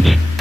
time.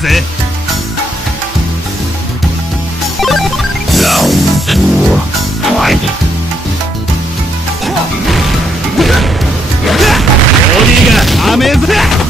ぜ。ボディがアメーズだ。